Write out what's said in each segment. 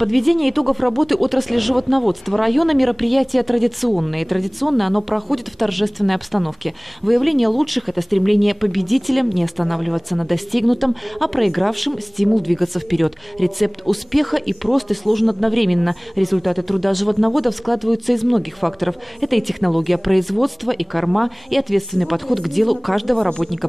Подведение итогов работы отрасли животноводства района – мероприятие традиционное. И традиционно оно проходит в торжественной обстановке. Выявление лучших – это стремление победителям не останавливаться на достигнутом, а проигравшим – стимул двигаться вперед. Рецепт успеха и прост, и сложен одновременно. Результаты труда животноводов складываются из многих факторов. Это и технология производства, и корма, и ответственный подход к делу каждого работника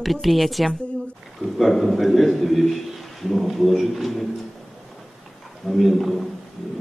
предприятия. В каждом хозяйстве есть много положительных моментов,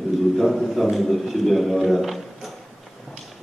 результаты сами за себя говорят.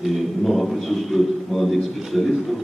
И много присутствует молодых специалистов,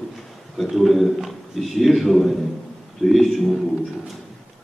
которые, если есть желание, то есть чему поучиться.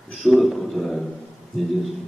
Еще раз повторяю, единственное.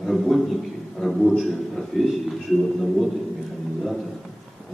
Работники, рабочие профессии, животноводы, механизаторы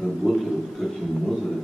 работают как им мозга,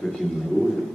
как им здоровье,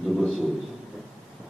добросовестно.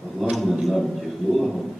А главное нам, технологам,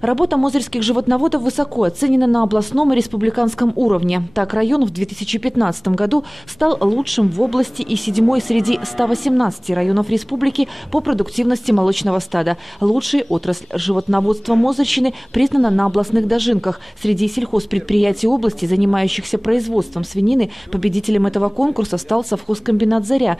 Работа мозырских животноводов высоко оценена на областном и республиканском уровне. Так, район в 2015 году стал лучшим в области и седьмой среди 118 районов республики по продуктивности молочного стада. Лучшей отрасль животноводства Мозырщины признана на областных дожинках. Среди сельхозпредприятий области, занимающихся производством свинины, победителем этого конкурса стал совхозкомбинат «Заря»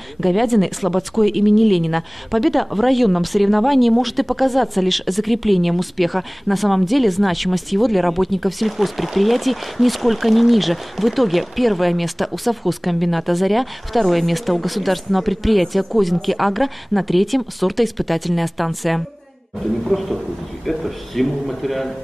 говядины Слободское имени Ленина. Победа в районном соревновании может и показаться лишь закреплением успеха. На самом деле значимость его для работников сельхозпредприятий нисколько не ниже. В итоге первое место у совхозкомбината «Заря», второе место у государственного предприятия «Козинки Агро», на третьем – сортоиспытательная станция. Это не просто кубики, это стимул материальный,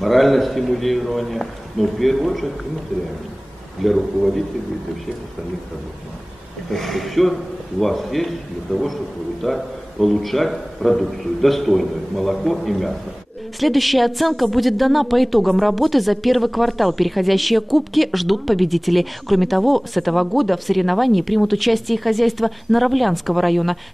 моральное стимулирование, но в первую очередь и материальный для руководителей и для всех остальных работников. Так что все у вас есть для того, чтобы получать продукцию достойную, молоко и мясо. Следующая оценка будет дана по итогам работы за первый квартал. Переходящие кубки ждут победителей. Кроме того, с этого года в соревновании примут участие хозяйства Наравлянского района.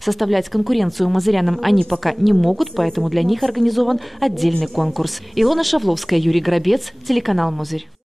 Составлять конкуренцию мазырянам они пока не могут, поэтому для них организован отдельный конкурс. Илона Шавловская, Юрий Грабец, телеканал «Музырь».